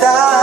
答